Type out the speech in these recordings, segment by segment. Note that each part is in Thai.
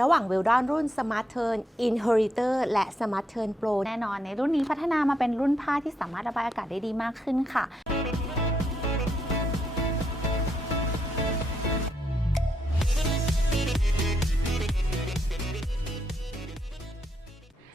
ระหว่าง w e l d o n รุ่น Smart Turn Inheritor และ Smart Turn Pro แน่นอนในรุ่นนี้พัฒนามาเป็นรุ่นผ้าที่สามารถระบายอากาศได้ดีมากขึ้นค่ะ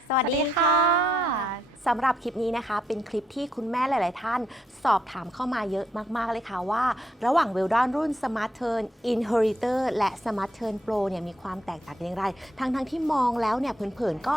สวัสดีค่ะ สำหรับคลิปนี้นะคะ เป็นคลิปที่คุณแม่หลาย ๆ ท่าน สอบถามเข้ามาเยอะมาก ๆ เลยค่ะว่า ระหว่าง w e l d o n รุ่น Smart Turn Inheritor และ Smart Turn Pro เนี่ยมีความแตกต่างกันอย่างไร ทั้งๆที่มองแล้วเนี่ยเผิน ๆ ก็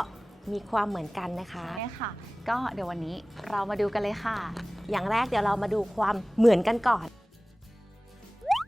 มีความเหมือนกันนะคะใช่ค่ะ ก็เดี๋ยววันนี้เรามาดูกันเลยค่ะ อย่างแรกเดี๋ยวเรามาดูความเหมือนกันก่อน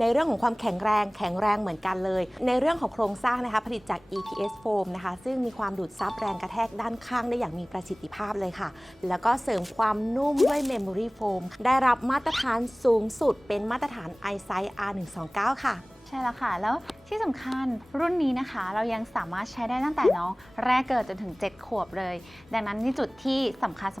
ในเรื่องของความแข็งแรงแข็งแรงเหมือนกันเลย ในเรื่องของโครงสร้างนะคะผลิตจาก EPS foam นะคะซึ่งมีความดูดซับแรงกระแทกด้านข้างได้อย่างมีประสิทธิภาพเลยค่ะ แล้วก็เสริมความนุ่มด้วย Memory Foam ได้รับมาตรฐานสูงสุดเป็นมาตรฐาน i s i z e R129 ค่ะ ใช่แล้วค่ะ แล้วที่สำคัญรุ่นนี้นะคะ เรายังสามารถใช้ได้ตั้งแต่น้องแรกเกิดจนถึง 7 ขวบเลย ดังนั้นนี่จุดที่สำคัญส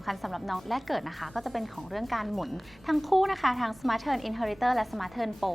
ำคัญสำหรับน้องแรกเกิดนะคะ ก็จะเป็นของเรื่องการหมุนทั้งคู่นะคะทั้ง Smart Turn Inheritor และ Smart Turn Pro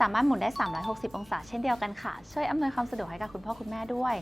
สามารถหมุนได้ 360 องศาเช่นเดียวกันค่ะ ช่วยอำนวยความสะดวกให้กับคุณพ่อคุณแม่ด้วย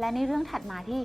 และในเรื่องถัดมาที่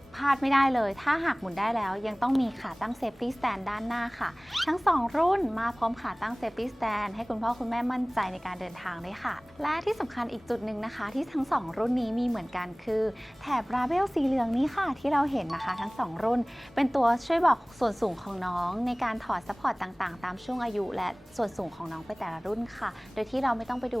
พลาดไม่ได้เลย ถ้าหากหมุนได้แล้วยังต้องมีขาตั้ง Safety Stand ด้านหน้าค่ะ ทั้ง 2 รุ่นมาพร้อมขาตั้ง Safety Stand ให้คุณพ่อคุณแม่มั่นใจในการเดินทางด้วยค่ะ และที่สำคัญอีกจุดหนึ่งนะคะ ที่ทั้ง 2 รุ่นนี้มีเหมือนกันคือ แถบราเบลสีเหลืองนี้ค่ะ ที่เราเห็นนะคะ ทั้ง 2 รุ่น เป็นตัวช่วยบอกส่วนสูงของน้อง ในการถอดซัพพอร์ตต่างๆ ตามช่วงอายุ และส่วนสูงของน้องไปแต่ละรุ่นค่ะ โดยที่เราไม่ต้องไปดู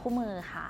คู่มือค่ะ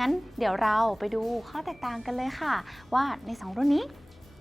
งั้นเดี๋ยวเราไปดูข้อแตกต่างกันเลยค่ะ ว่าใน 2 รุ่นนี้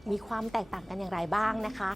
มีความแตกต่างกันอย่างไรบ้างนะคะ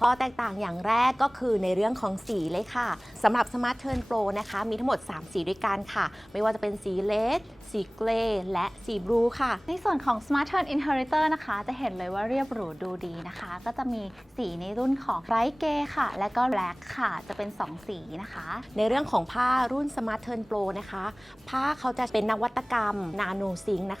ข้อแตกต่างอย่างแรกก็คือในเรื่องของสีเลยค่ะสำหรับ Smart Turn Pro นะคะ มีทั้งหมด 3 สีด้วยกันค่ะ ไม่ว่าจะเป็นสีเลดสีเกรย์และสีบลูค่ะ ในส่วนของ Smart Turn Inheritor นะคะ จะเห็นเลยว่าเรียบหรูดูดีนะคะ ก็จะมีสีในรุ่นของ Bright Gray ค่ะ และก็ Black ค่ะ จะเป็น 2 สีนะคะ ในเรื่องของผ้ารุ่น Smart Turn Pro นะคะ ผ้าเขาจะเป็นนวัตกรรมนาโนซิงนะ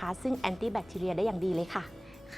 คะ ซึ่งแอนตี้แบคทีเรียได้อย่างดีเลยค่ะ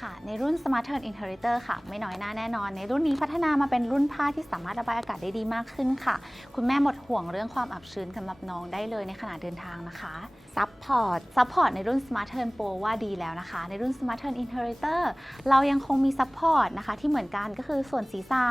ค่ะ ในรุ่น Smart Turn Inheritor ค่ะ ไม่น้อยหน้าแน่นอน ในรุ่นนี้พัฒนามาเป็นรุ่นผ้าที่สามารถระบายอากาศได้ดีมากขึ้นค่ะ คุณแม่หมดห่วงเรื่องความอับชื้นสำหรับน้องได้เลยในขณะเดินทางนะคะซัพพอร์ตซัพพอร์ตในรุ่น Smart Turn Pro ว่าดีแล้วนะคะ ในรุ่น Smart Turn Inheritor เรายังคงมีซัพพอร์ตนะคะที่เหมือนกันก็คือส่วนศีรษะ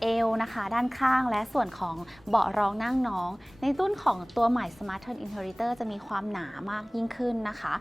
เอวนะคะ ด้านข้างและส่วนของเบาะรองนั่งน้อง ในรุ่นของตัวใหม่ Smart Turn Inheritor จะมีความหนามากยิ่งขึ้นนะคะ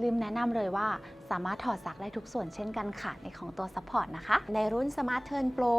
ลืมแนะนำเลยว่าสามารถถอดซักได้ทุกส่วนเช่นกันค่ะในของตัวซัพพอร์ตนะคะ ในรุ่น Smart Turn Pro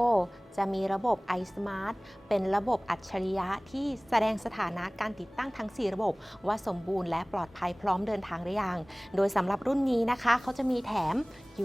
จะมีระบบ iSmart เป็นระบบอัจฉริยะที่แสดงสถานะการติดตั้งทั้ง 4 ระบบ ว่าสมบูรณ์และปลอดภัยพร้อมเดินทางหรือยัง โดยสำหรับรุ่นนี้นะคะ เขาจะมีแถม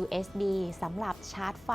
USB สำหรับชาร์จไฟ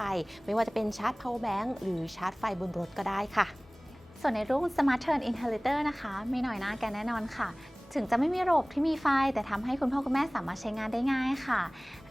ไม่ว่าจะเป็นชาร์จ power bank หรือชาร์จไฟบนรถก็ได้ค่ะส่วนในรุ่น Smart Turn Inheritor นะคะ ไม่น้อยหน้ากันแน่นอนค่ะ ถึงจะไม่มีระบบที่มีไฟแต่ทำให้คุณพ่อคุณแม่สามารถใช้งานได้ง่ายค่ะ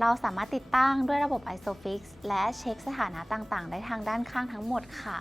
เราสามารถติดตั้งด้วยระบบ ISOFIX และเช็คสถานะต่างๆ ได้ทางด้านข้างทั้งหมดค่ะ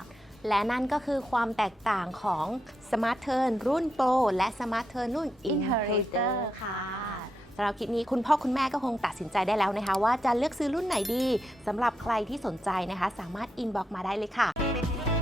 และนั่นก็คือความแตกต่างของ Smart Turn รุ่น Pro และ Smart Turn รุ่น Inheritor Inheritor ค่ะสำหรับคลิปนี้คุณพ่อคุณแม่ก็คงตัดสินใจได้แล้วนะคะ ว่าจะเลือกซื้อรุ่นไหนดีสำหรับใครที่สนใจนะคะ สามารถอินบ็อกมาได้เลยค่ะ